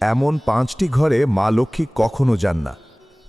এমন পাঁচটি ঘরে মা লক্ষ্মী কখনো যান না।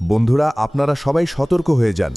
বন্ধুরা, আপনারা সবাই সতর্ক হয়ে যান।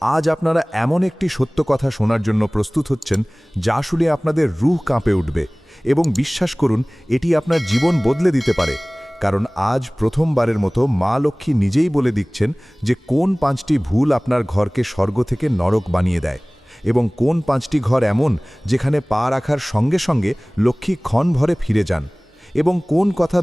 আজ আপনারা এমন একটি সত্য কথা শোনার জন্য প্রস্তুত হচ্ছেন, যা শুনে আপনাদের রুহ কাঁপে উঠবে। এবং বিশ্বাস করুন, এটি আপনার জীবন বদলে দিতে পারে। কারণ আজ প্রথমবারের মতো মা লক্ষ্মী নিজেই বলে দিচ্ছেন যে কোন পাঁচটি ভুল আপনার ঘরকে স্বর্গ থেকে নরক বানিয়ে দেয়। এবং কোন পাঁচটি ঘর এমন, যেখানে পা রাখার সঙ্গে সঙ্গে লক্ষ্মী ক্ষণ ভরে ফিরে যান। এবং কোন কথা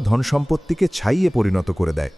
ধনসম্পত্তিকে ছাইয়ে পরিণত করে দেয়।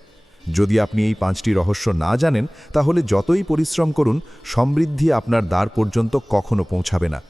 যদি আপনি এই পাঁচটি রহস্য না জানেন, তাহলে যতই পরিশ্রম করুন, সমৃদ্ধি আপনার দ্বার পর্যন্ত কখনো পৌঁছাবে না।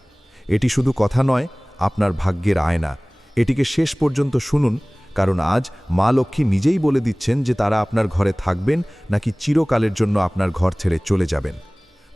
এটি শুধু কথা নয়, আপনার ভাগ্যের আয়না। এটিকে শেষ পর্যন্ত শুনুন, কারণ আজ মা লক্ষ্মী নিজেই বলে দিচ্ছেন যে তারা আপনার ঘরে থাকবেন, নাকি চিরকালের জন্য আপনার ঘর ছেড়ে চলে যাবেন।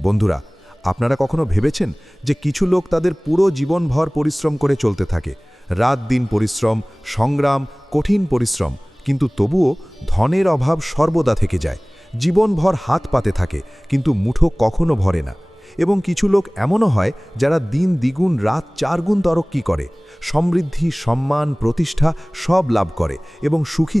বন্ধুরা, আপনারা কখনো ভেবেছেন যে কিছু লোক তাদের পুরো জীবনভর পরিশ্রম করে চলতে থাকে? রাত দিন পরিশ্রম, সংগ্রাম, কঠিন পরিশ্রম, কিন্তু তবুও ধনের অভাব সর্বদা থেকে যায়। জীবনভর হাত পাতে থাকে, কিন্তু মুঠো কখনো ভরে না। এবং কিছু লোক এমনও হয় যারা দিন দ্বিগুণ, রাত চারগুণ তরক্কি করে। সমৃদ্ধি, সম্মান, প্রতিষ্ঠা সব লাভ করে এবং সুখী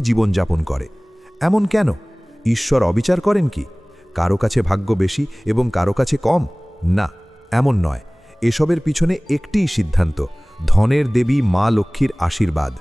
জীবনযাপন করে। এমন কেন? ঈশ্বর অবিচার করেন কি? কারও কাছে ভাগ্য বেশি এবং কারও কাছে কম? না, এমন নয়। এসবের পিছনে একটিই সিদ্ধান্ত ধনের দেবী মা লক্ষ্মীর আশীর্বাদ।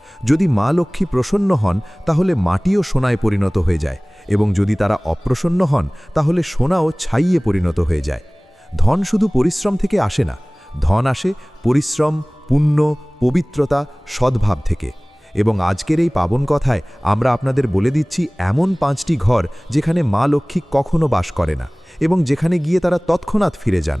যদি মা লক্ষ্মী প্রসন্ন হন, তাহলে মাটিও সোনায় পরিণত হয়ে যায় এবং যদি তারা অপ্রসন্ন হন, তাহলে সোনাও ছাইয়ে পরিণত হয়ে যায়। ধন শুধু পরিশ্রম থেকে আসে না, ধন আসে পরিশ্রম, পুণ্য, পবিত্রতা, সদ্ভাব থেকে। এবং আজকের এই পাবন কথায় আমরা আপনাদের বলে দিচ্ছি এমন পাঁচটি ঘর যেখানে মা লক্ষ্মী কখনো বাস করে না এবং যেখানে গিয়ে তারা তৎক্ষণাৎ ফিরে যান।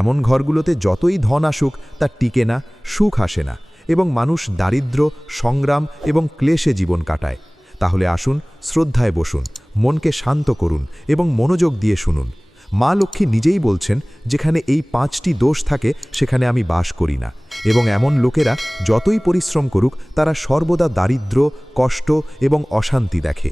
এমন ঘরগুলোতে যতই ধন আসুক, তা টিকে না, সুখ আসে না এবং মানুষ দারিদ্র, সংগ্রাম এবং ক্লেশে জীবন কাটায়। তাহলে আসুন, শ্রদ্ধায় বসুন, মনকে শান্ত করুন এবং মনোযোগ দিয়ে শুনুন। মা লক্ষ্মী নিজেই বলছেন, যেখানে এই পাঁচটি দোষ থাকে, সেখানে আমি বাস করি না। এবং এমন লোকেরা যতই পরিশ্রম করুক, তারা সর্বদা দারিদ্র, কষ্ট এবং অশান্তি দেখে।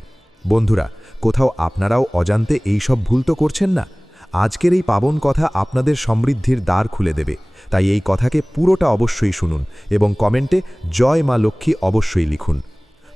বন্ধুরা, কোথাও আপনারাও অজান্তে এই সব ভুল তো করছেন না? আজকের এই পাবন কথা আপনাদের সমৃদ্ধির দ্বার খুলে দেবে। তাই এই কথাকে পুরোটা অবশ্যই শুনুন এবং কমেন্টে জয় মা লক্ষ্মী অবশ্যই লিখুন।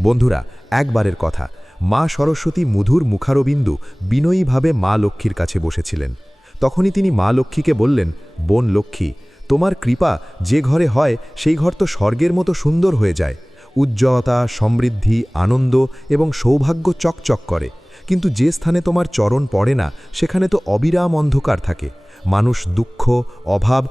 বন্ধুরা, একবারের কথা, মা সরস্বতী মধুর মুখারবিন্দু বিনয়ীভাবে মা লক্ষ্মীর কাছে বসেছিলেন। তখনই তিনি মা লক্ষ্মীকে বললেন, বোন লক্ষ্মী, তোমার কৃপা যে ঘরে হয়, সেই ঘর তো স্বর্গের মতো সুন্দর হয়ে যায়। উজ্জ্বলতা, সমৃদ্ধি, আনন্দ এবং সৌভাগ্য চকচক করে। কিন্তু যে স্থানে তোমার চরণ পড়ে না, সেখানে তো অবিরাম অন্ধকার থাকে। মানুষ দুঃখ, অভাব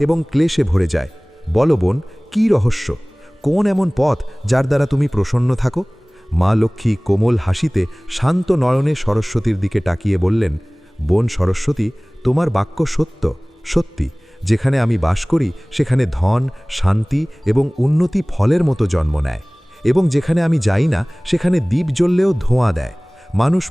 এবং ক্লেশে ভরে যায়। বলো বোন, কী রহস্য? কোন এমন পথ যার দ্বারা তুমি প্রসন্ন থাকো? মা লক্ষ্মী কোমল হাসিতে শান্ত নয়নে সরস্বতীর দিকে তাকিয়ে বললেন, বোন সরস্বতী, তোমার বাক্য সত্য। সত্যি, যেখানে আমি বাস করি, সেখানে ধন, শান্তি এবং উন্নতি ফলের মতো জন্ম নেয়। এবং যেখানে আমি যাই না, সেখানে দ্বীপ জ্বললেও ধোঁয়া দেয়। মানুষ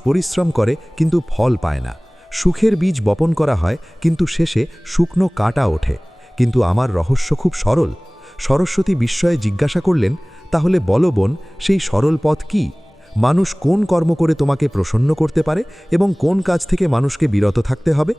পরিশ্রম করে, কিন্তু ফল পায় না। সুখের বীজ বপন করা হয়, কিন্তু শেষে শুকনো কাটা ওঠে। কিন্তু আমার রহস্য খুব সরল। সরস্বতী বিস্ময়ে জিজ্ঞাসা করলেন, তাহলে বলো বোন, সেই সরল পথ কি? মানুষ কোন কর্ম করে তোমাকে প্রসন্ন করতে পারে এবং কোন কাজ থেকে মানুষকে বিরত থাকতে হবে?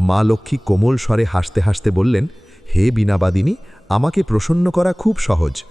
মা লক্ষ্মী কোমল স্বরে হাসতে হাসতে বললেন, হে বিনাবাদিনী আমাকে প্রসন্ন করা খুব সহজ।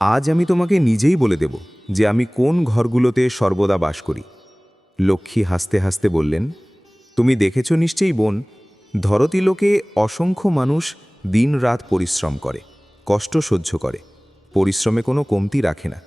আজ আমি তোমাকে নিজেই বলে দেব যে আমি কোন ঘরগুলোতে সর্বদা বাস করি। লক্ষ্মী হাসতে হাসতে বললেন, তুমি দেখেছ নিশ্চয়ই বোন ধরতিলোকে অসংখ্য মানুষ দিন রাত পরিশ্রম করে, কষ্ট সহ্য করে, পরিশ্রমে কোনো কমতি রাখে না।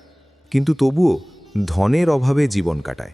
কিন্তু তবুও ধনের অভাবে জীবন কাটায়।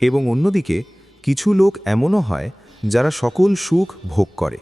এবং অন্যদিকে কিছু লোক এমনও হয় যারা সকল সুখ ভোগ করে,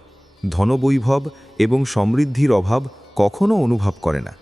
ধনবৈভব এবং সমৃদ্ধির অভাব কখনো অনুভব করে না।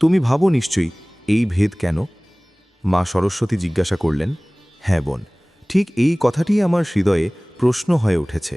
তুমি ভাবো নিশ্চয়ই এই ভেদ কেন? মা সরস্বতী জিজ্ঞাসা করলেন হ্যাঁ বোন, ঠিক এই কথাটি আমার হৃদয়ে প্রশ্ন হয়ে উঠেছে।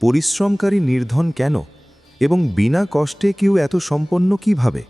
পরিশ্রমকারী নির্ধন কেন? এবং বিনা কষ্টে কেউ এত সম্পন্ন কীভাবে?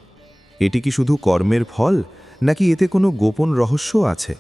এটি কি শুধু কর্মের ফল, নাকি এতে কোনো গোপন রহস্য আছে?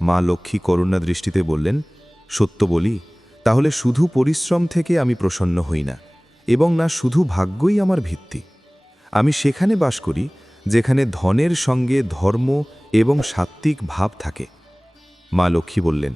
মা লক্ষ্মী করুণা দৃষ্টিতে বললেন, সত্য বলি, তাহলে শুধু পরিশ্রম থেকে আমি প্রসন্ন হই না, এবং না শুধু ভাগ্যই আমার ভিত্তি। আমি সেখানে বাস করি, যেখানে ধনের সঙ্গে ধর্ম এবং সাত্ত্বিক ভাব থাকে। মা লক্ষ্মী বললেন,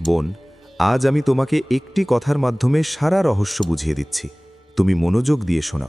বোন, আজ আমি তোমাকে একটি কথার মাধ্যমে সারা রহস্য বুঝিয়ে দিচ্ছি। তুমি মনোযোগ দিয়ে শোনাও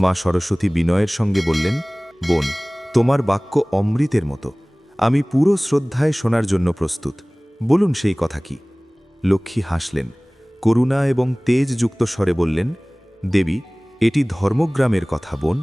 মা সরস্বতী বিনয়ের সঙ্গে বললেন, বোন, তোমার বাক্য অমৃতের মতো। আমি পুরো শ্রদ্ধায় শোনার জন্য প্রস্তুত। বলুন সেই কথা কি? লক্ষ্মী হাসলেন, করুণা এবং তেজযুক্ত স্বরে বললেন, দেবী, এটি ধর্মগ্রামের কথা, বোন।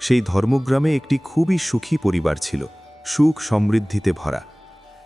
সেই ধর্মগ্রামে একটি খুবই সুখী পরিবার ছিল। সুখ সমৃদ্ধিতে ভরা।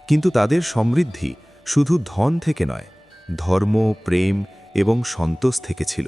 কিন্তু তাদের সমৃদ্ধি শুধু ধন থেকে নয়, ধর্ম, প্রেম এবং সন্তোষ থেকে ছিল।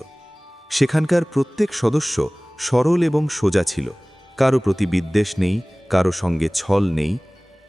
সেখানকার প্রত্যেক সদস্য সরল এবং সোজা ছিল। কারও প্রতি বিদ্বেষ নেই, কারও সঙ্গে ছল নেই।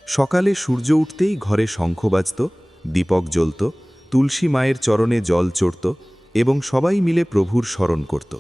সকালে সূর্য উঠতেই ঘরে শঙ্খ বাজত, দীপক জ্বলত, তুলসী মায়ের চরণে জল চড়ত এবং সবাই মিলে প্রভুর স্মরণ করত।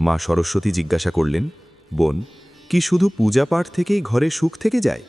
মা সরস্বতী জিজ্ঞাসা করলেন, বোন, কি শুধু পূজা পাঠ থেকেই ঘরে সুখ থেকে যায়?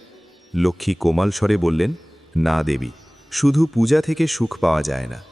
লক্ষ্মী কোমাল স্বরে বললেন, না দেবী, শুধু পূজা থেকে সুখ পাওয়া যায় না।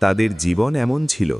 তাদের জীবন এমন ছিল,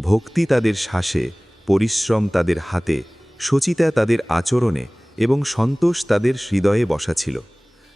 ভক্তি তাদের শ্বাসে, পরিশ্রম তাদের হাতে সচিতা তাদের আচরণে এবং সন্তোষ তাদের হৃদয়ে বসা ছিল।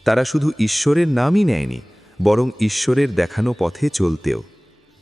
তারা শুধু ঈশ্বরের নামই নেয়নি, বরং ঈশ্বরের দেখানো পথে চলতেও।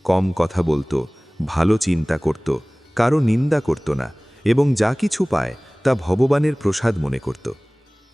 কম কথা বলতো, ভালো চিন্তা করত, কারও নিন্দা করত না এবং যা কিছু পায় তা ভগবানের প্রসাদ মনে করত।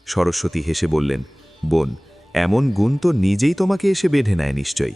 সরস্বতী হেসে বললেন বোন, এমন গুণ তো নিজেই তোমাকে এসে বেঁধে নেয় নিশ্চয়ই।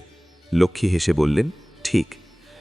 লক্ষ্মী হেসে বললেন, ঠিক,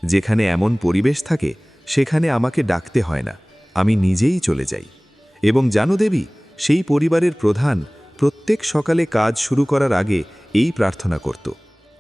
যেখানে এমন পরিবেশ থাকে, সেখানে আমাকে ডাকতে হয় না, আমি নিজেই চলে যাই। এবং জানো দেবী, সেই পরিবারের প্রধান প্রত্যেক সকালে কাজ শুরু করার আগে এই প্রার্থনা করত,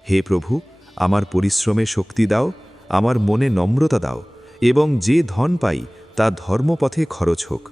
হে প্রভু, আমার পরিশ্রমে শক্তি দাও, আমার মনে নম্রতা দাও, এবং যে ধন পাই, তা ধর্মপথে খরচ হোক।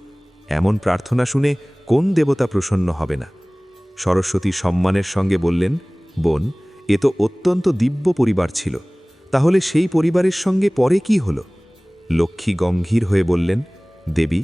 এমন প্রার্থনা শুনে কোন দেবতা প্রসন্ন হবে না। সরস্বতী সম্মানের সঙ্গে বললেন, বোন, এ তো অত্যন্ত দিব্য পরিবার ছিল, তাহলে সেই পরিবারের সঙ্গে পরে কি হল? লক্ষ্মী গম্ভীর হয়ে বললেন, দেবী,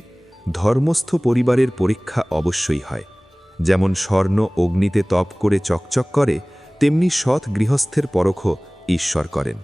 ধর্মস্থ পরিবারের পরীক্ষা অবশ্যই হয়। যেমন স্বর্ণ অগ্নিতে তপ করে চকচক করে, তেমনি সৎ গৃহস্থের পরখও ঈশ্বর করেন।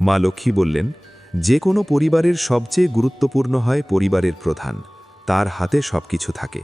মা লক্ষ্মী বললেন, যে কোনো পরিবারের সবচেয়ে গুরুত্বপূর্ণ হয় পরিবারের প্রধান, তার হাতে সব কিছু থাকে।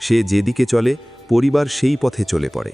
সে যেদিকে চলে পরিবার সেই পথে চলে পড়ে।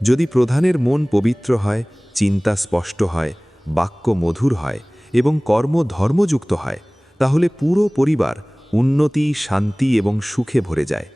যদি প্রধানের মন পবিত্র হয়, চিন্তা স্পষ্ট হয়, বাক্য মধুর হয় এবং কর্ম ধর্মযুক্ত হয়, তাহলে পুরো পরিবার উন্নতি, শান্তি এবং সুখে ভরে যায়।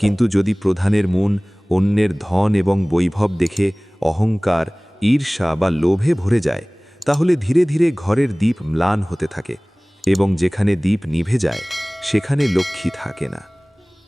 কিন্তু যদি প্রধানের মন অন্যের ধন এবং বৈভব দেখে অহংকার, ঈর্ষা বা লোভে ভরে যায়, তাহলে ধীরে ধীরে ঘরের দ্বীপ ম্লান হতে থাকে এবং যেখানে দ্বীপ নিভে যায়, সেখানে লক্ষ্মী থাকে না।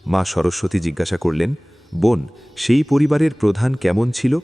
মা সরস্বতী জিজ্ঞাসা করলেন বোন, সেই পরিবারের প্রধান কেমন ছিল?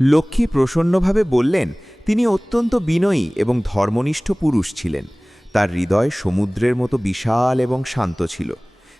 লক্ষ্মী প্রসন্নভাবে বললেন, তিনি অত্যন্ত বিনয়ী এবং ধর্মনিষ্ঠ পুরুষ ছিলেন। তার হৃদয় সমুদ্রের মতো বিশাল এবং শান্ত ছিল।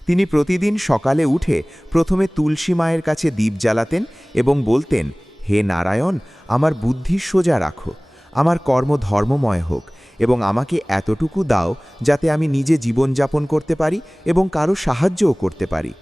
তিনি প্রতিদিন সকালে উঠে প্রথমে তুলসী মায়ের কাছে দীপ জ্বালাতেন এবং বলতেন, হে নারায়ণ, আমার বুদ্ধি সোজা রাখো। আমার কর্ম ধর্মময় হোক এবং আমাকে এতটুকু দাও যাতে আমি নিজে জীবনযাপন করতে পারি এবং কারও সাহায্যও করতে পারি।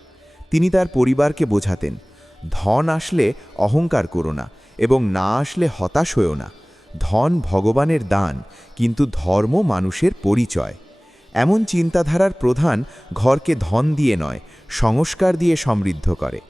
তিনি তার পরিবারকে বোঝাতেন, ধন আসলে অহংকার করো না এবং না আসলে হতাশ হয়েও না। ধন ভগবানের দান, কিন্তু ধর্ম মানুষের পরিচয়। এমন চিন্তাধারার প্রধান ঘরকে ধন দিয়ে নয়, সংস্কার দিয়ে সমৃদ্ধ করে।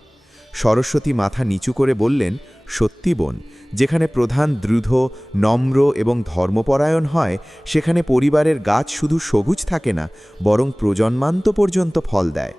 সরস্বতী মাথা নিচু করে বললেন, সত্যি বোন, যেখানে প্রধান দৃঢ়, নম্র এবং ধর্মপরায়ণ হয়, সেখানে পরিবারের গাছ শুধু সবুজ থাকে না, বরং প্রজন্মান্ত পর্যন্ত ফল দেয়।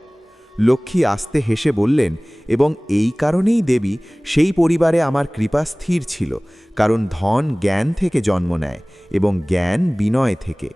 লক্ষ্মী আস্তে হেসে বললেন, এবং এই কারণেই দেবী, সেই পরিবারে আমার কৃপা স্থির ছিল, কারণ ধন জ্ঞান থেকে জন্ম নেয় এবং জ্ঞান বিনয় থেকে।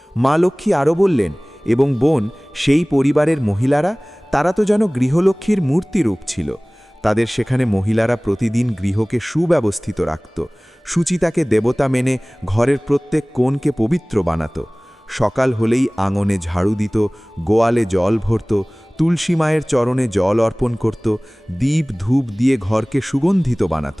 মা লক্ষ্মী আরও বললেন, এবং বোন, সেই পরিবারের মহিলারা, তারা তো যেন গৃহলক্ষ্মীর মূর্তিরূপ ছিল। তাদের সেখানে মহিলারা প্রতিদিন গৃহকে সুব্যবস্থিত রাখত, সুচিতাকে দেবতা মেনে ঘরের প্রত্যেক কোণকে পবিত্র বানাতো। সকাল হলেই আঙনে ঝাড়ু দিত, গোয়ালে জল ভরত তুলসী মায়ের চরণে জল অর্পণ করত, দীপ ধূপ দিয়ে ঘরকে সুগন্ধিত বানাত।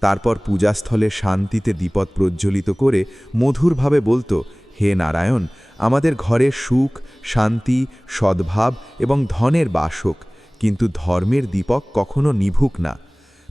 তারপর পূজাস্থলে শান্তিতে দীপত প্রজ্বলিত করে মধুরভাবে বলতো, হে নারায়ণ, আমাদের ঘরে সুখ, শান্তি, সদ্ভাব এবং ধনের বাস হোক, কিন্তু ধর্মের দীপক কখনো নিভুক না।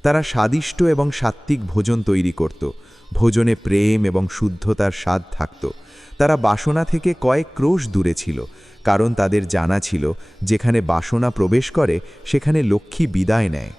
তারা স্বাদিষ্ট এবং সাত্ত্বিক ভোজন তৈরি করত, ভোজনে প্রেম এবং শুদ্ধতার স্বাদ থাকত। তারা বাসনা থেকে কয়েক ক্রোশ দূরে ছিল কারণ তাদের জানা ছিল, যেখানে বাসনা প্রবেশ করে, সেখানে লক্ষ্মী বিদায় নেয়।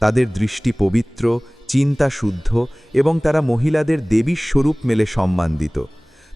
তাদের দৃষ্টি পবিত্র, চিন্তা শুদ্ধ এবং তারা মহিলাদের দেবীর স্বরূপ মেলে সম্মান দিত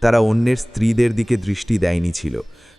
তারা অন্যের স্ত্রীদের দিকে দৃষ্টি দেয়নি ছিল।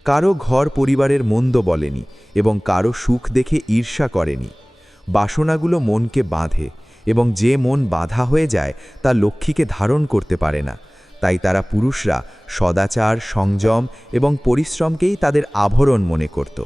কারও ঘর পরিবারের মন্দ বলেনি এবং কারও সুখ দেখে ঈর্ষা করেনি। বাসনাগুলো মনকে বাঁধে এবং যে মন বাধা হয়ে যায়, তা লক্ষ্মীকে ধারণ করতে পারে না। তাই তারা পুরুষরা সদাচার, সংযম এবং পরিশ্রমকেই তাদের আভরণ মনে করত।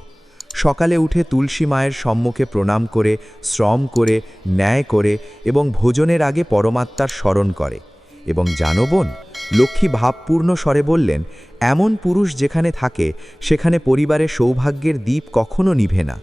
সকালে উঠে তুলসী মায়ের সম্মুখে প্রণাম করে, শ্রম করে, ন্যায় করে এবং ভোজনের আগে পরমাত্মার স্মরণ করে। এবং জানো বোন, লক্ষ্মী ভাবপূর্ণ স্বরে বললেন, এমন পুরুষ যেখানে থাকে, সেখানে পরিবারের সৌভাগ্যের দ্বীপ কখনো নিভে না।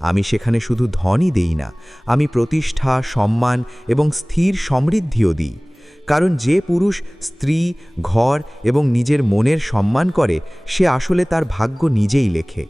আমি সেখানে শুধু ধনই দেই না, আমি প্রতিষ্ঠা, সম্মান এবং স্থির সমৃদ্ধিও দিই। কারণ যে পুরুষ স্ত্রী, ঘর এবং নিজের মনের সম্মান করে, সে আসলে তার ভাগ্য নিজেই লেখে।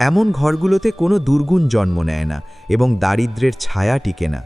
এমন ঘরগুলোতে কোনো দুর্গুণ জন্ম নেয় না এবং দারিদ্রের ছায়া টিকে না।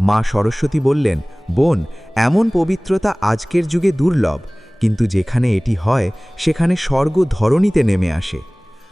মা সরস্বতী বললেন, বোন, এমন পবিত্রতা আজকের যুগে দুর্লভ, কিন্তু যেখানে এটি হয়, সেখানে স্বর্গ ধরণীতে নেমে আসে।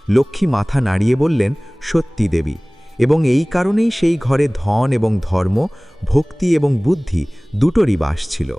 লক্ষ্মী মাথা নাড়িয়ে বললেন, সত্যি দেবী, এবং এই কারণেই সেই ঘরে ধন এবং ধর্ম, ভক্তি এবং বুদ্ধি দুটোরই বাস ছিল।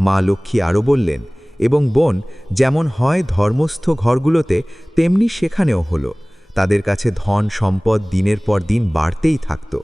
মা লক্ষ্মী আরও বললেন, এবং বোন, যেমন হয় ধর্মস্থ ঘরগুলোতে, তেমনি সেখানেও হলো। তাদের কাছে ধন, সম্পদ দিনের পর দিন বাড়তেই থাকত।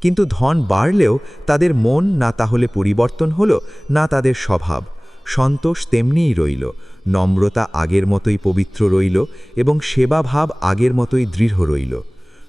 কিন্তু ধন বাড়লেও তাদের মন না তাহলে পরিবর্তন হলো, না তাদের স্বভাব। সন্তোষ তেমনিই রইল। নম্রতা আগের মতোই পবিত্র রইল এবং সেবাভাব আগের মতোই দৃঢ় রইল।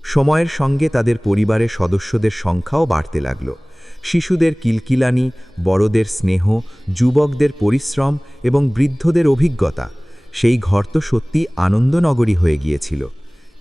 সময়ের সঙ্গে তাদের পরিবারের সদস্যদের সংখ্যাও বাড়তে লাগল। শিশুদের কিলকিলানি, বড়দের স্নেহ, যুবকদের পরিশ্রম এবং বৃদ্ধদের অভিজ্ঞতা, সেই ঘর তো সত্যি আনন্দনগরী হয়ে গিয়েছিল।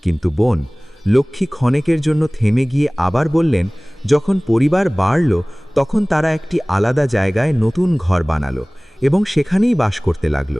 কিন্তু বোন, লক্ষ্মী ক্ষণেকের জন্য থেমে গিয়ে আবার বললেন, যখন পরিবার বাড়ল, তখন তারা একটি আলাদা জায়গায় নতুন ঘর বানালো এবং সেখানেই বাস করতে লাগল।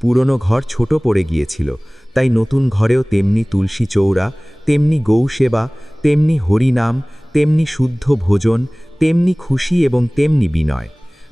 পুরনো ঘর ছোট পড়ে গিয়েছিল, তাই নতুন ঘরেও তেমনি তুলসী চৌরা তেমনি গৌসেবা তেমনি হরিনাম, তেমনি শুদ্ধ ভোজন, তেমনি খুশি এবং তেমনি বিনয়।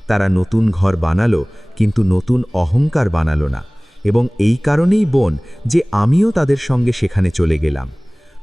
তারা নতুন ঘর বানালো, কিন্তু নতুন অহংকার বানালো না। এবং এই কারণেই বোন যে আমিও তাদের সঙ্গে সেখানে চলে গেলাম।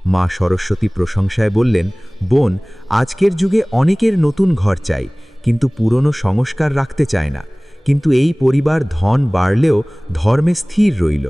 মা সরস্বতী প্রশংসায় বললেন, বোন, আজকের যুগে অনেকের নতুন ঘর চাই, কিন্তু পুরনো সংস্কার রাখতে চায় না। কিন্তু এই পরিবার ধন বাড়লেও ধর্মে স্থির রইল।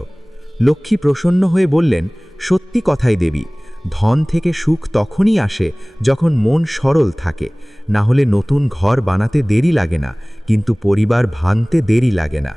লক্ষ্মী প্রসন্ন হয়ে বললেন, সত্যি কথাই দেবী ধন থেকে সুখ তখনই আসে যখন মন সরল থাকে। না হলে নতুন ঘর বানাতে দেরি লাগে না, কিন্তু পরিবার ভাঙতে দেরি লাগে না।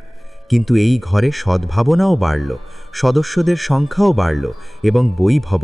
কিন্তু এই ঘরে সদ্ভাবনাও বাড়ল, সদস্যদের সংখ্যাও বাড়ল এবং বৈভব,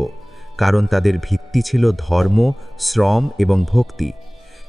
কারণ তাদের ভিত্তি ছিল ধর্ম, শ্রম এবং ভক্তি।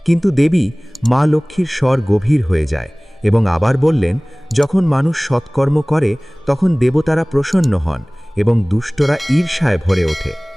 কিন্তু দেবী মা লক্ষ্মীর স্বর গভীর হয়ে যায় এবং আবার বললেন, যখন মানুষ সৎকর্ম করে, তখন দেবতারা প্রসন্ন হন এবং দুষ্টরা ঈর্ষায় ভরে ওঠে।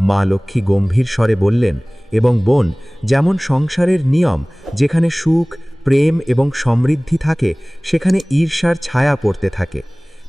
মা লক্ষ্মী গম্ভীর স্বরে বললেন, এবং বোন, যেমন সংসারের নিয়ম, যেখানে সুখ, প্রেম এবং সমৃদ্ধি থাকে, সেখানে ঈর্ষার ছায়া পড়তে থাকে।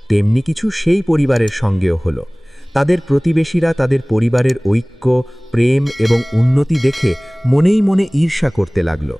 তেমনি কিছু সেই পরিবারের সঙ্গেও হলো। তাদের প্রতিবেশীরা তাদের পরিবারের ঐক্য, প্রেম এবং উন্নতি দেখে মনেই মনে ঈর্ষা করতে লাগল।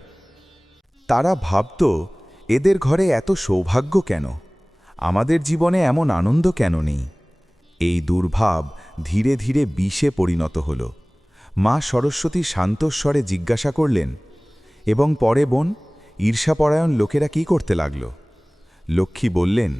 তারা ভাবত, এদের ঘরে এত সৌভাগ্য কেন? আমাদের জীবনে এমন আনন্দ কেন নেই? এই দুর্ভাব ধীরে ধীরে বিষে পরিণত হল। মা সরস্বতী শান্তস্বরে জিজ্ঞাসা করলেন, এবং পরে বোন, ঈর্ষাপরায়ণ লোকেরা কি করতে লাগল? লক্ষ্মী বললেন,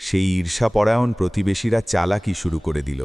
সেই ঈর্ষাপরায়ণ প্রতিবেশীরা চালাকি শুরু করে দিল।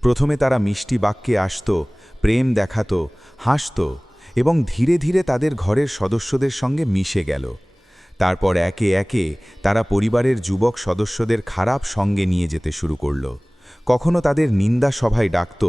প্রথমে তারা মিষ্টি বাক্যে আসত, প্রেম দেখাত, হাসত এবং ধীরে ধীরে তাদের ঘরের সদস্যদের সঙ্গে মিশে গেল। তারপর একে একে তারা পরিবারের যুবক সদস্যদের খারাপ সঙ্গে নিয়ে যেতে শুরু করল। কখনো তাদের নিন্দা সভায় ডাকত,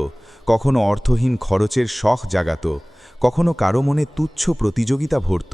কখনো অর্থহীন খরচের শখ জাগাত, কখনো কারও মনে তুচ্ছ প্রতিযোগিতা ভরত,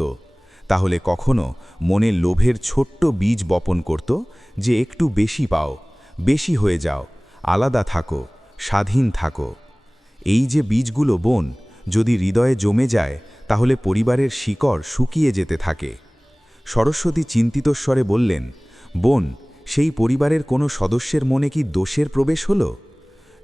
তাহলে কখনো মনে লোভের ছোট্ট বীজ বপন করত যে একটু বেশি পাও, বেশি হয়ে যাও, আলাদা থাকো, স্বাধীন থাকো। এই যে বীজগুলো বোন, যদি হৃদয়ে জমে যায়, তাহলে পরিবারের শিকড় শুকিয়ে যেতে থাকে। সরস্বতী চিন্তিত স্বরে বললেন, বোন সেই পরিবারের কোনো সদস্যের মনে কি দোষের প্রবেশ হল?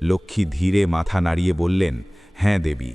লক্ষ্মী ধীরে মাথা নাড়িয়ে বললেন হ্যাঁ দেবী।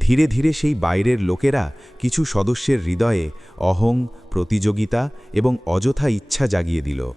ধীরে ধীরে সেই বাইরের লোকেরা কিছু সদস্যের হৃদয়ে অহং, প্রতিযোগিতা এবং অযথা ইচ্ছা জাগিয়ে দিল।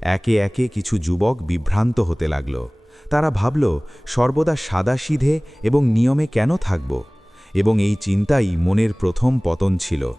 একে একে কিছু যুবক বিভ্রান্ত হতে লাগল। তারা ভাবল, সর্বদা সাদাসিধে এবং নিয়মে কেন থাকব? এবং এই চিন্তাই মনের প্রথম পতন ছিল।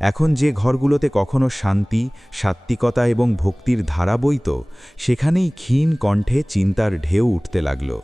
এখন যে ঘরগুলোতে কখনো শান্তি সাত্ত্বিকতা এবং ভক্তির ধারা বইত, সেখানেই ক্ষীণ কণ্ঠে চিন্তার ঢেউ উঠতে লাগল।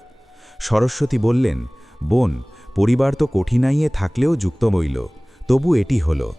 সরস্বতী বললেন, বোন, পরিবার তো কঠিনাইয়ে থাকলেও যুক্ত বইল তবু এটি হল।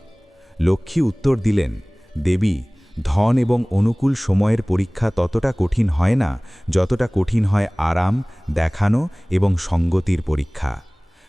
লক্ষ্মী উত্তর দিলেন, দেবী, ধন এবং অনুকূল সময়ের পরীক্ষা ততটা কঠিন হয় না, যতটা কঠিন হয় আরাম, দেখানো এবং সঙ্গতির পরীক্ষা।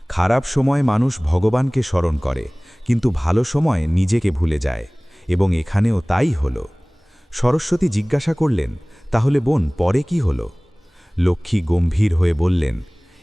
খারাপ সময় মানুষ ভগবানকে স্মরণ করে কিন্তু ভালো সময় নিজেকে ভুলে যায়, এবং এখানেও তাই হল। সরস্বতী জিজ্ঞাসা করলেন, তাহলে বোন, পরে কি হল? লক্ষ্মী গম্ভীর হয়ে বললেন,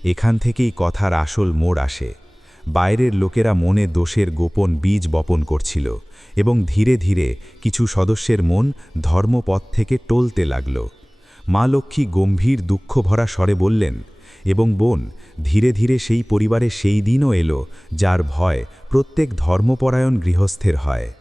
এখান থেকেই কথার আসল মোড় আসে। বাইরের লোকেরা মনে দোষের গোপন বীজ বপন করছিল, এবং ধীরে ধীরে কিছু সদস্যের মন ধর্মপথ থেকে টলতে লাগল। মা লক্ষ্মী গম্ভীর দুঃখ ভরা স্বরে বললেন এবং বোন, ধীরে ধীরে সেই পরিবারে সেই দিনও এলো যার ভয় প্রত্যেক ধর্মপরায়ণ গৃহস্থের হয়।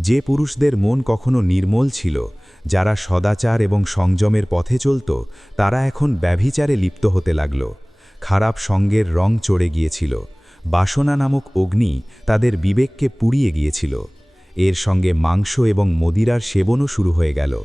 যে পুরুষদের মন কখনো নির্মল ছিল, যারা সদাচার এবং সংযমের পথে চলত, তারা এখন ব্যভিচারে লিপ্ত হতে লাগল। খারাপ সঙ্গের রং চড়ে গিয়েছিল। বাসনা নামক অগ্নি তাদের বিবেককে পুড়িয়ে গিয়েছিল। এর সঙ্গে মাংস এবং মদিরার সেবনও শুরু হয়ে গেল।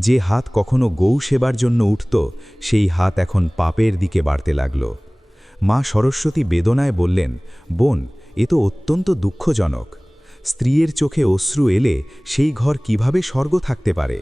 যে হাত কখনো গৌ সেবার জন্য উঠত, সেই হাত এখন পাপের দিকে বাড়তে লাগল। মা সরস্বতী বেদনায় বললেন, বোন, এ তো অত্যন্ত দুঃখজনক। স্ত্রীর চোখে অশ্রু এলে সেই ঘর কীভাবে স্বর্গ থাকতে পারে?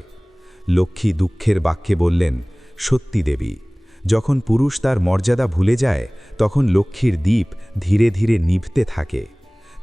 লক্ষ্মী দুঃখের বাক্যে বললেন, সত্যি দেবী, যখন পুরুষ তার মর্যাদা ভুলে যায়, তখন লক্ষ্মীর দ্বীপ ধীরে ধীরে নিভতে থাকে।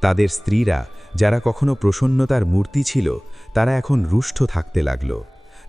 তাদের স্ত্রীরা, যারা কখনো প্রসন্নতার মূর্তি ছিল, তারা এখন রুষ্ট থাকতে লাগল।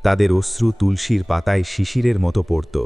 তাদের অশ্রু তুলসীর পাতায় শিশিরের মতো পড়ত।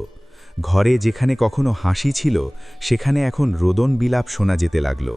ঘরে যেখানে কখনো হাসি ছিল, সেখানে এখন রোদন বিলাপ শোনা যেতে লাগল।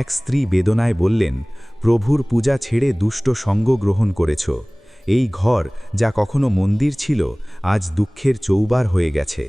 এক স্ত্রী বেদনায় বললেন, প্রভুর পূজা ছেড়ে দুষ্ট সঙ্গ গ্রহণ করেছ। এই ঘর যা কখনো মন্দির ছিল, আজ দুঃখের চৌবার হয়ে গেছে।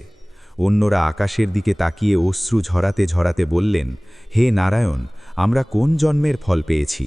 অন্যরা আকাশের দিকে তাকিয়ে অশ্রু ঝরাতে ঝরাতে বললেন, হে নারায়ণ, আমরা কোন জন্মের ফল পেয়েছি?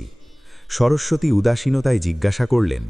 সরস্বতী উদাসীনতায় জিজ্ঞাসা করলেন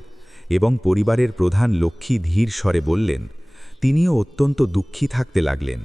এবং পরিবারের প্রধান লক্ষ্মী ধীর স্বরে বললেন, তিনিও অত্যন্ত দুঃখী থাকতে লাগলেন।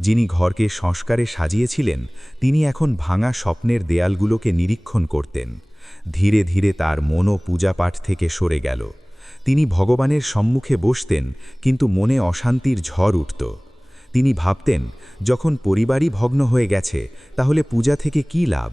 যিনি ঘরকে সংস্কারে সাজিয়েছিলেন, তিনি এখন ভাঙা স্বপ্নের দেয়ালগুলোকে নিরীক্ষণ করতেন। ধীরে ধীরে তার মনও পূজাপাঠ থেকে সরে গেল। তিনি ভগবানের সম্মুখে বসতেন, কিন্তু মনে অশান্তির ঝড় উঠত। তিনি ভাবতেন, যখন পরিবারই ভগ্ন হয়ে গেছে, তাহলে পূজা থেকে কি লাভ?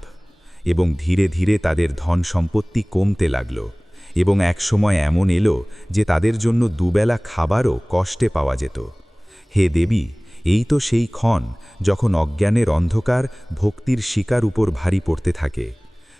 এবং ধীরে ধীরে তাদের ধন সম্পত্তি কমতে লাগল। এবং একসময় এমন এলো যে তাদের জন্য দুবেলা খাবারও কষ্টে পাওয়া যেত। হে দেবী, এই তো সেই ক্ষণ যখন অজ্ঞানের অন্ধকার ভক্তির শিকার উপর ভারী পড়তে থাকে।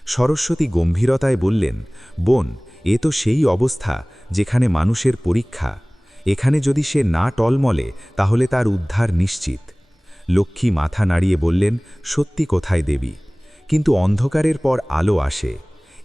সরস্বতী গম্ভীরতায় বললেন, বোন, এ তো সেই অবস্থা যেখানে মানুষের পরীক্ষা। এখানে যদি সে না টলমলে, তাহলে তার উদ্ধার নিশ্চিত। লক্ষ্মী মাথা নাড়িয়ে বললেন, সত্যি কোথায় দেবী? কিন্তু অন্ধকারের পর আলো আসে।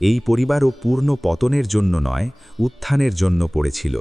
এই পরিবারও পূর্ণ পতনের জন্য নয়, উত্থানের জন্য পড়েছিল,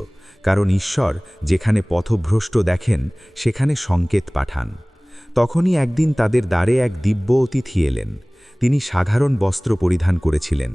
কারণ ঈশ্বর যেখানে পথভ্রষ্ট দেখেন, সেখানে সংকেত পাঠান। তখনই একদিন তাদের দ্বারে এক দিব্য অতিথি এলেন। তিনি সাধারণ বস্ত্র পরিধান করেছিলেন।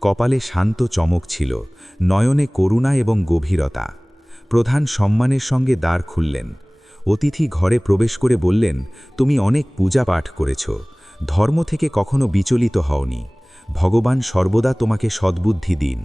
কপালে শান্ত চমক ছিল, নয়নে করুণা এবং গভীরতা। প্রধান সম্মানের সঙ্গে দ্বার খুললেন। অতিথি ঘরে প্রবেশ করে বললেন, তুমি অনেক পূজা পাঠ করেছ। ধর্ম থেকে কখনো বিচলিত হওনি। ভগবান সর্বদা তোমাকে সদ্বুদ্ধি দিন।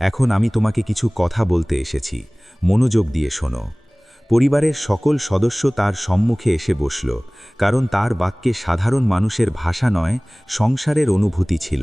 এখন আমি তোমাকে কিছু কথা বলতে এসেছি। মনোযোগ দিয়ে শোনো। পরিবারের সকল সদস্য তার সম্মুখে এসে বসল, কারণ তার বাক্যে সাধারণ মানুষের ভাষা নয়, সংসারের অনুভূতি ছিল।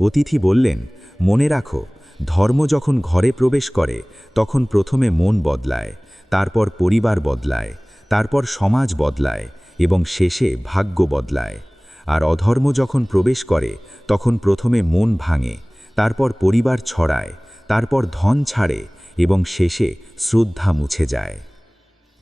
অতিথি বললেন, মনে রাখো, ধর্ম যখন ঘরে প্রবেশ করে, তখন প্রথমে মন বদলায়, তারপর পরিবার বদলায়, তারপর সমাজ বদলায় এবং শেষে ভাগ্য বদলায়। আর অধর্ম যখন প্রবেশ করে, তখন প্রথমে মন ভাঙে, তারপর পরিবার ছড়ায়, তারপর ধন ছাড়ে এবং শেষে শ্রদ্ধা মুছে যায়।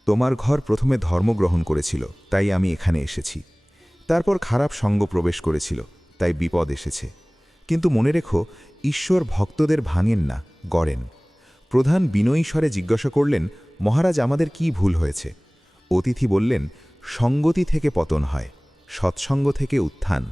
তোমার ঘর প্রথমে ধর্ম গ্রহণ করেছিল, তাই আমি এখানে এসেছি। তারপর খারাপ সঙ্গ প্রবেশ করেছিল, তাই বিপদ এসেছে। কিন্তু মনে রেখো, ঈশ্বর ভক্তদের ভাঙেন না, গড়েন। প্রধান বিনয়ী স্বরে জিজ্ঞাসা করলেন, মহারাজ, আমাদের কি ভুল হয়েছে? অতিথি বললেন, সঙ্গতি থেকে পতন হয়। সৎসঙ্গ থেকে উত্থান।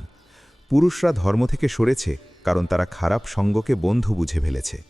পুরুষরা ধর্ম থেকে সরেছে কারণ তারা খারাপ সঙ্গকে বন্ধু বুঝে ফেলেছে।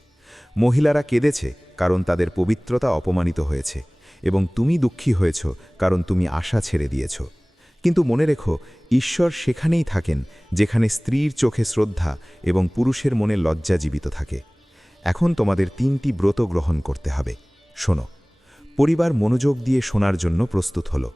মহিলারা কেঁদেছে কারণ তাদের পবিত্রতা অপমানিত হয়েছে এবং তুমি দুঃখী হয়েছ কারণ তুমি আশা ছেড়ে দিয়েছ। কিন্তু মনে রেখো, ঈশ্বর সেখানেই থাকেন যেখানে স্ত্রীর চোখে শ্রদ্ধা এবং পুরুষের মনে লজ্জা জীবিত থাকে। এখন তোমাদের তিনটি ব্রত গ্রহণ করতে হবে। শোনো, পরিবার মনোযোগ দিয়ে শোনার জন্য প্রস্তুত হল।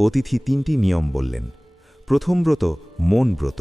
অতিথি তিনটি নিয়ম বললেন। প্রথম ব্রত মন ব্রত।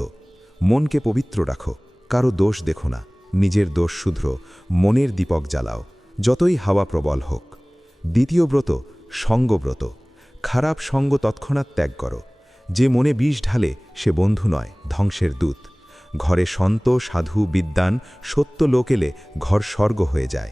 মনকে পবিত্র রাখো, কারও দোষ দেখো না, নিজের দোষ শুধ্র, মনের দীপক জ্বালাও, যতই হাওয়া প্রবল হোক। দ্বিতীয় ব্রত সঙ্গব্রত খারাপ সঙ্গ তৎক্ষণাৎ ত্যাগ করো। যে মনে বিষ ঢালে, সে বন্ধু নয়, ধ্বংসের দূত। ঘরে সন্ত, সাধু বিদ্যান সত্য লোক এলে ঘর স্বর্গ হয়ে যায়।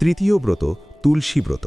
তৃতীয় ব্রত তুলসী ব্রত।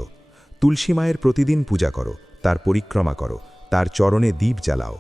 তুলসী মায়ের প্রতিদিন পূজা করো, তার পরিক্রমা করো, তার চরণে দীপ জ্বালাও।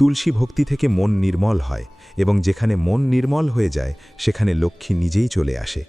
তুলসী ভক্তি থেকে মন নির্মল হয় এবং যেখানে মন নির্মল হয়ে যায়, সেখানে লক্ষ্মী নিজেই চলে আসে।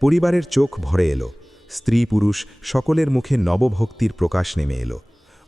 পরিবারের চোখ ভরে এলো। স্ত্রী পুরুষ সকলের মুখে নবভক্তির প্রকাশ নেমে এলো।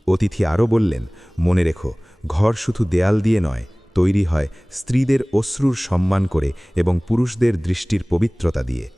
অতিথি আরও বললেন, মনে রেখো, ঘর শুধু দেয়াল দিয়ে নয়, তৈরি হয় স্ত্রীদের অশ্রুর সম্মান করে এবং পুরুষদের দৃষ্টির পবিত্রতা দিয়ে।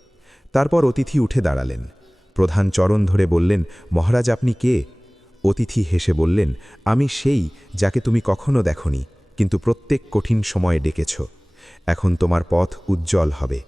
তারপর অতিথি উঠে দাঁড়ালেন। প্রধান চরণ ধরে বললেন, মহারাজ, আপনি কে? অতিথি হেসে বললেন, আমি সেই যাকে তুমি কখনো দেখনি, কিন্তু প্রত্যেক কঠিন সময়ে ডেকেছ। এখন তোমার পথ উজ্জ্বল হবে।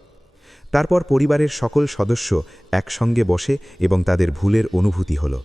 তারপর পরিবারের সকল সদস্য একসঙ্গে বসে এবং তাদের ভুলের অনুভূতি হল।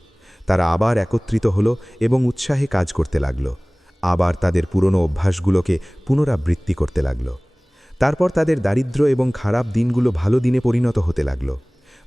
তারা আবার একত্রিত হল এবং উৎসাহে কাজ করতে লাগল। আবার তাদের পুরনো অভ্যাসগুলোকে পুনরাবৃত্তি করতে লাগল। তারপর তাদের দারিদ্র এবং খারাপ দিনগুলো ভালো দিনে পরিণত হতে লাগল।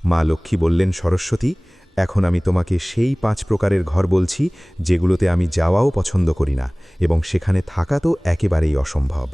মা লক্ষ্মী বললেন, সরস্বতী এখন আমি তোমাকে সেই পাঁচ প্রকারের ঘর বলছি, যেগুলোতে আমি যাওয়াও পছন্দ করি না, এবং সেখানে থাকা তো একেবারেই অসম্ভব।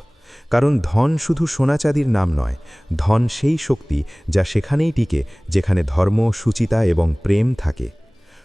কারণ ধন শুধু সোনাচাঁদির নাম নয়, ধন সেই শক্তি যা সেখানেই টিকে, যেখানে ধর্ম, সুচিতা এবং প্রেম থাকে।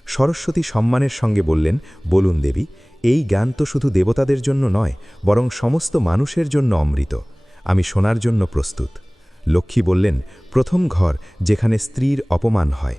সরস্বতী সম্মানের সঙ্গে বললেন, বলুন দেবী, এই জ্ঞান তো শুধু দেবতাদের জন্য নয়, বরং সমস্ত মানুষের জন্য অমৃত। আমি শোনার জন্য প্রস্তুত। লক্ষ্মী বললেন, প্রথম ঘর যেখানে স্ত্রীর অপমান হয়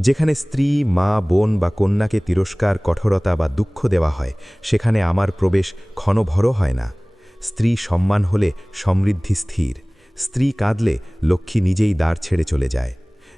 যেখানে স্ত্রী, মা, বোন বা কন্যাকে তিরস্কার, কঠোরতা বা দুঃখ দেওয়া হয়, সেখানে আমার প্রবেশ ক্ষণভর হয় না। স্ত্রী সম্মান হলে সমৃদ্ধি স্থির। স্ত্রী কাঁদলে লক্ষ্মী নিজেই দ্বার ছেড়ে চলে যায়।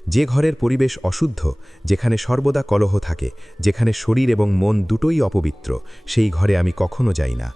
যে ঘরের পরিবেশ অশুদ্ধ, যেখানে সর্বদা কলহ থাকে, যেখানে শরীর এবং মন দুটোই অপবিত্র, সেই ঘরে আমি কখনো যাই না।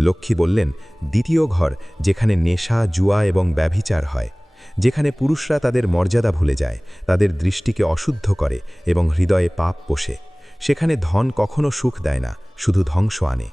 লক্ষ্মী বললেন, দ্বিতীয় ঘর, যেখানে নেশা, জুয়া এবং ব্যভিচার হয় যেখানে পুরুষরা তাদের মর্যাদা ভুলে যায়, তাদের দৃষ্টিকে অশুদ্ধ করে এবং হৃদয়ে পাপ পোষে। সেখানে ধন কখনো সুখ দেয় না, শুধু ধ্বংস আনে।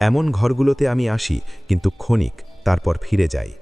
এমন ঘরগুলোতে আমি আসি, কিন্তু ক্ষণিক তারপর ফিরে যাই।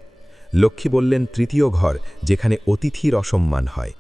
লক্ষ্মী বললেন, তৃতীয় ঘর, যেখানে অতিথির অসম্মান হয়।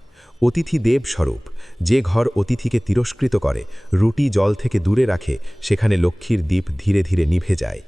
অতিথি দেবস্বরূপ, যে ঘর অতিথিকে তিরস্কৃত করে, রুটি জল থেকে দূরে রাখে, সেখানে লক্ষ্মীর দ্বীপ ধীরে ধীরে নিভে যায়।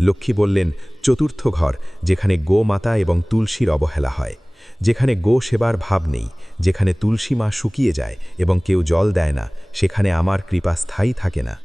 লক্ষ্মী বললেন, চতুর্থ ঘর, যেখানে গোমাতা এবং তুলসীর অবহেলা হয়। যেখানে গো সেবার ভাব নেই, যেখানে তুলসী মা শুকিয়ে যায় এবং কেউ জল দেয় না, সেখানে আমার কৃপা স্থায়ী থাকে না।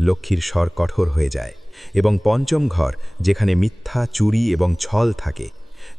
লক্ষ্মীর স্বর কঠোর হয়ে যায় এবং পঞ্চম ঘর, যেখানে মিথ্যা, চুরি এবং ছল থাকে,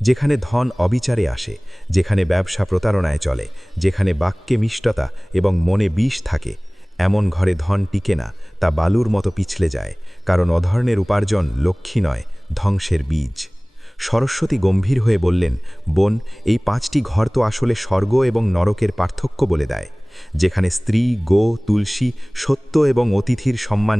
যেখানে ধন অবিচারে আসে, যেখানে ব্যবসা প্রতারণায় চলে, যেখানে বাক্যে মিষ্টতা এবং মনে বিষ থাকে, এমন ঘরে ধন টিকে না, তা বালুর মতো পিছলে যায়, কারণ অধর্ণের উপার্জন লক্ষ্মী নয়, ধ্বংসের বীজ। সরস্বতী গম্ভীর হয়ে বললেন, বোন, এই পাঁচটি ঘর তো আসলে স্বর্গ এবং নরকের পার্থক্য বলে দেয়। যেখানে স্ত্রী, গো, তুলসী, সত্য এবং অতিথির সম্মান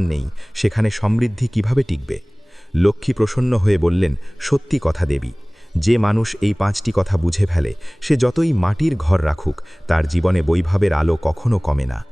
নেই, সেখানে সমৃদ্ধি কীভাবে টিকবে? লক্ষ্মী প্রসন্ন হয়ে বললেন, সত্যি কথা দেবী, যে মানুষ এই পাঁচটি কথা বুঝে ফেলে, সে যতই মাটির ঘর রাখুক, তার জীবনে বৈভাবের আলো কখনো কমে না।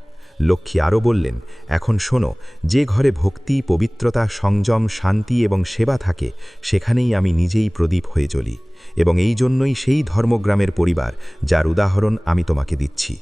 লক্ষ্মী আরও বললেন, এখন শোনো, যে ঘরে ভক্তি, পবিত্রতা, সংযম, শান্তি এবং সেবা থাকে, সেখানেই আমি নিজেই প্রদীপ হয়ে চলি এবং এই জন্যই সেই ধর্মগ্রামের পরিবার, যার উদাহরণ আমি তোমাকে দিচ্ছি।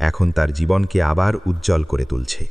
এখন তার জীবনকে আবার উজ্জ্বল করে তুলছে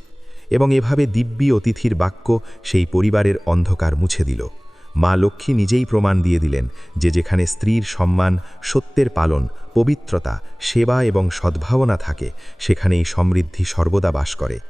এবং এভাবে দিব্যি অতিথির বাক্য সেই পরিবারের অন্ধকার মুছে দিল। মা লক্ষ্মী নিজেই প্রমাণ দিয়ে দিলেন যে যেখানে স্ত্রীর সম্মান, সত্যের পালন পবিত্রতা, সেবা এবং সদ্ভাবনা থাকে, সেখানেই সমৃদ্ধি সর্বদা বাস করে।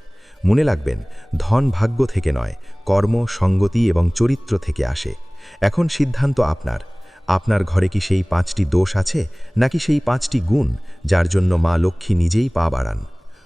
মনে লাগবেন ধন ভাগ্য থেকে নয়, কর্ম, সঙ্গতি এবং চরিত্র থেকে আসে। এখন সিদ্ধান্ত আপনার। আপনার ঘরে কি সেই পাঁচটি দোষ আছে, নাকি সেই পাঁচটি গুণ, যার জন্য মা লক্ষ্মী নিজেই পা বাড়ান?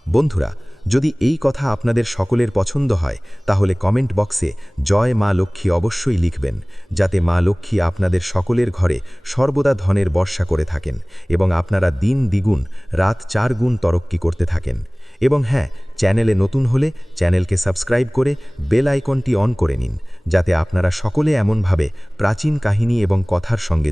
বন্ধুরা যদি এই কথা আপনাদের সকলের পছন্দ হয়, তাহলে কমেন্ট বক্সে জয় মা লক্ষ্মী অবশ্যই লিখবেন, যাতে মা লক্ষ্মী আপনাদের সকলের ঘরে সর্বদা ধনের বর্ষা করে থাকেন এবং আপনারা দিন দ্বিগুণ, রাত চার গুণ তরক্কি করতে থাকেন। এবং হ্যাঁ চ্যানেলে নতুন হলে চ্যানেলকে সাবস্ক্রাইব করে বেল আইকনটি অন করে নিন, যাতে আপনারা সকলে এমনভাবে প্রাচীন কাহিনী এবং কথার সঙ্গে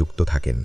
যুক্ত থাকেন।